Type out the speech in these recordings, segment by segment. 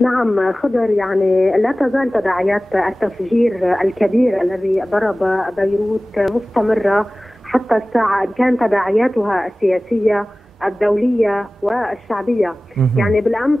نعم خضر يعني لا تزال تداعيات التفجير الكبير الذي ضرب بيروت مستمرة حتى الساعة إن كان تداعياتها السياسية الدولية والشعبية. يعني بالأمس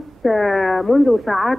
منذ ساعات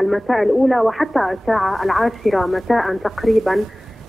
المساء الأولى وحتى الساعة العاشرة مساء تقريبا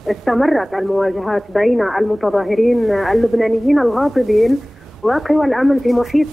استمرت المواجهات بين المتظاهرين اللبنانيين الغاضبين وقوى الأمن في محيط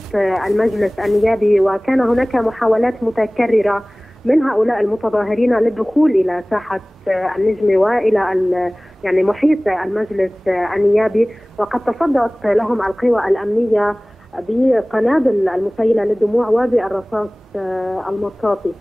المجلس النيابي وكان هناك محاولات متكررة من هؤلاء المتظاهرين للدخول إلى ساحة النجم وإلى يعني محيط المجلس النيابي وقد تصدت لهم القوى الأمنية بقنابل المسيلة للدموع وبالرصاص المطاطي.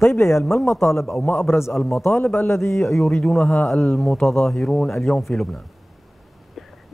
طيب ليال ما المطالب أو ما أبرز المطالب الذي يريدونها المتظاهرون اليوم في لبنان؟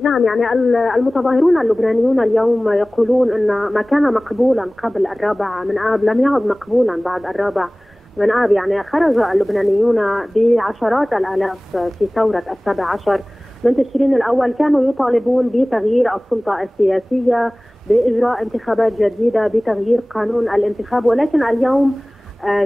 نعم يعني المتظاهرون اللبنانيون اليوم يقولون إن ما كان مقبولا قبل الرابع من آب لم يعد مقبولا بعد الرابع من آب. يعني خرج اللبنانيون بعشرات الآلاف في ثورة السابع عشر من تشرين الأول. كانوا يطالبون بتغيير السلطة السياسية بإجراء انتخابات جديدة بتغيير قانون الانتخاب. ولكن اليوم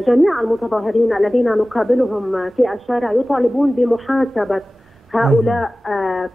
جميع المتظاهرين الذين نقابلهم في الشارع يطالبون بمحاسبة هؤلاء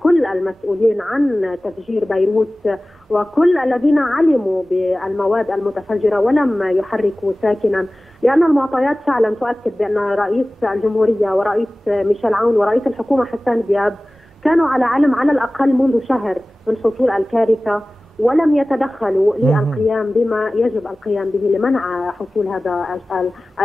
كل المسؤولين عن تفجير بيروت وكل الذين علموا بالمواد المتفجرة ولم يحركوا ساكنا. لأن المعطيات فعلا تؤكد بأن رئيس الجمهورية ورئيس ميشيل عون ورئيس الحكومة حسان دياب كانوا على علم على الأقل منذ شهر من حصول الكارثة. ولم يتدخلوا للقيام بما يجب القيام به لمنع حصول هذا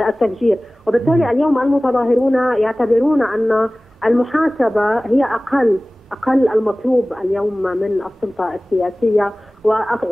التفجير. وبالتالي اليوم المتظاهرون يعتبرون أن المحاسبة هي أقل أقل المطلوب اليوم من السلطة السياسية.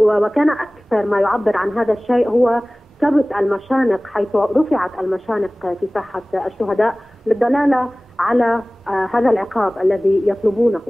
وكان أكثر ما يعبر عن هذا الشيء هو ثبت المشانق حيث رفعت المشانق في ساحه الشهداء للدلالة على هذا العقاب الذي يطلبونه.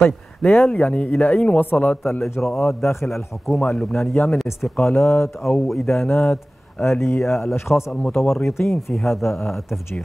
طيب ليال يعني إلى أين وصلت الإجراءات داخل الحكومة اللبنانية من استقالات أو إدانات للأشخاص المتورطين في هذا التفجير؟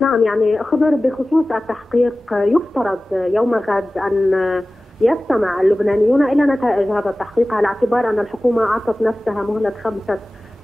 نعم يعني خضر بخصوص التحقيق يفترض يوم غد أن يستمع اللبنانيون إلى نتائج هذا التحقيق على اعتبار أن الحكومة أعطت نفسها مهلة خمسة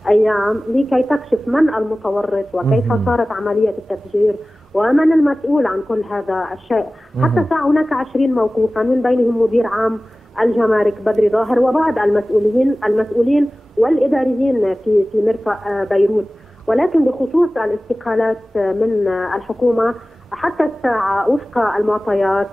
أيام لكي تكشف من المتورط وكيف صارت عملية التفجير ومن المسؤول عن كل هذا الشيء. حتى الساعة هناك 20 موقوفا من بينهم مدير عام الجمارك بدري ظاهر وبعض المسؤولين المسؤولين والإداريين في في مرفأ بيروت. ولكن بخصوص الاستقالات من الحكومة حتى الساعة وفق المعطيات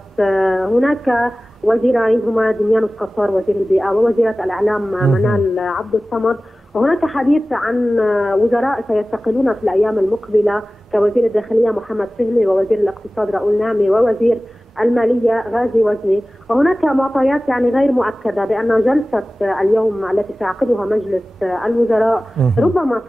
هناك وزيرين هما دميانوس قصار وزير البيئة ووزيرة الإعلام منال عبد الصمد. وهناك حديث عن وزراء سيستقلون في الأيام المقبلة كوزير الداخلية محمد فهمي ووزير الاقتصاد راؤول نعمي ووزير المالية غازي وزني. وهناك معطيات يعني غير مؤكدة بأن جلسة اليوم التي سيعقدها مجلس الوزراء ربما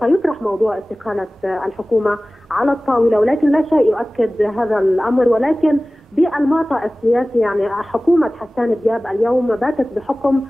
سيطرح موضوع استقالة الحكومة على الطاولة ولكن لا شيء يؤكد هذا الأمر. ولكن بالمعطى السياسي يعني حكومة حسان دياب اليوم باتت بحكم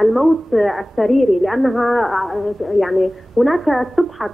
الموت السريري لأنها يعني هناك سبحه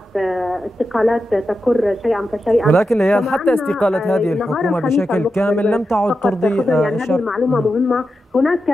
استقالات تكر شيئا فشيئا. ولكن ليال حتى استقالة هذه الحكومة بشكل كامل لم تعد ترضي يعني هذه المعلومة مهمة. هناك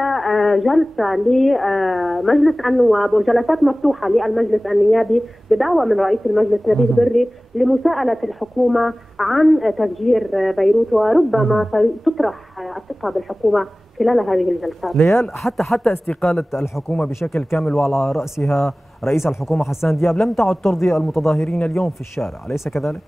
جلسة لمجلس النواب وجلسات مفتوحة للمجلس النيابي بدعوة من رئيس المجلس نبيه بري لمساءلة الحكومة عن تفجير بيروت وربما تطرح الثقة بالحكومة. خلال هذه الجلسات ليال حتى حتى استقالة الحكومة بشكل كامل وعلى رأسها رئيس الحكومة حسان دياب لم تعد ترضي المتظاهرين اليوم في الشارع أليس كذلك؟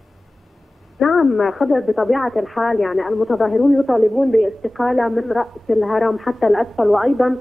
نعم خضر بطبيعة الحال يعني المتظاهرون يطالبون باستقالة من رأس الهرم حتى الأسفل وأيضا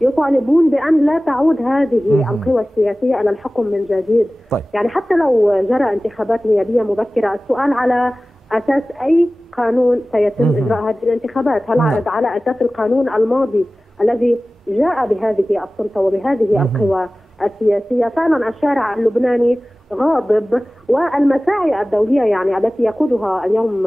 يطالبون بأن لا تعود هذه القوى السياسية إلى الحكم من جديد طيب. يعني حتى لو جرى انتخابات نيابية مبكرة السؤال على أساس أي قانون سيتم اجراء هذه الانتخابات؟ هل نعم. على أساس القانون الماضي الذي جاء بهذه السلطة وبهذه القوى السياسية؟ فعلا الشارع اللبناني غاضب والمساعي الدولية يعني التي يقودها اليوم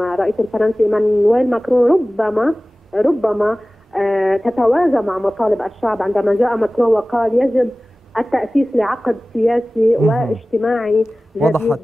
رئيس الفرنسي إيمانويل ماكرون ربما ربما آه تتوازى مع مطالب الشعب عندما جاء ماكرون وقال يجب التأسيس لعقد سياسي واجتماعي جديد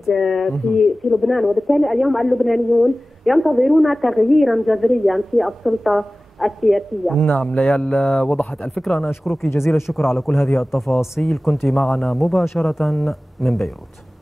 في في لبنان. وبالتالي اليوم اللبنانيون ينتظرون تغييرا جذريا في السلطة السياسية. نعم ليال وضحت الفكرة. أنا أشكرك جزيل الشكر على كل هذه التفاصيل. كنت معنا مباشرة من بيروت.